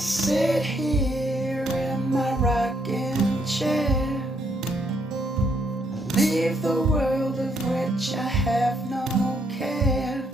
sit here in my rocking chair. I leave the world of which I have no care.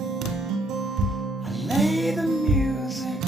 I lay the music,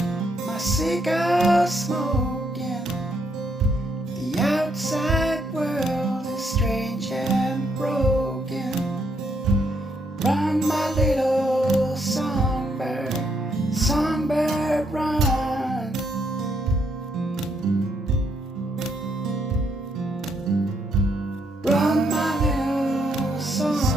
my cigar smoking.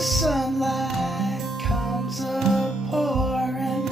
The sunlight comes a pouring.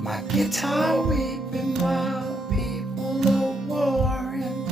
My guitar weeping while people are warring.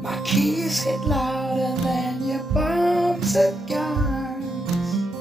My keys hit louder than your bombs and guns.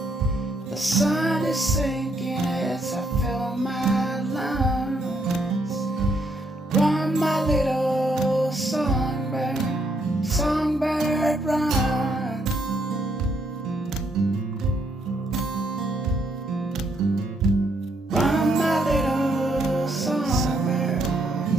The sun is sinking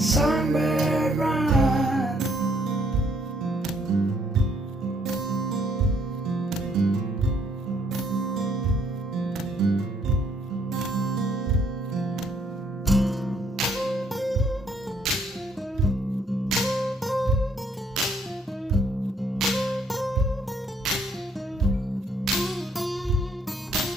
songbird,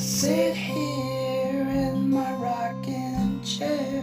sit here in my rocking chair.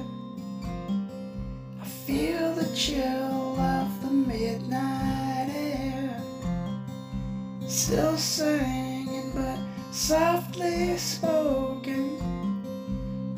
I feel the chill of the midnight air. Still singing, but softly spoken.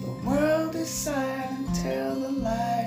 The world is silent till the light.